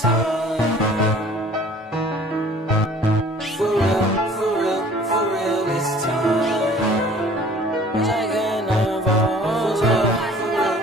time. For real, for real, for real, it's time. Taking over, oh. For for real.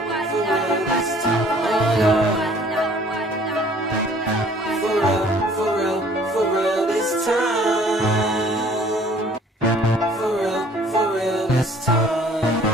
For real, for real, for time. For real, for real, it's time.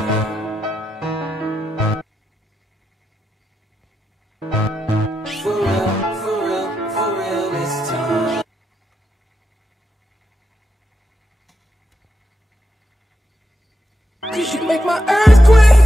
Cause you make my earthquake.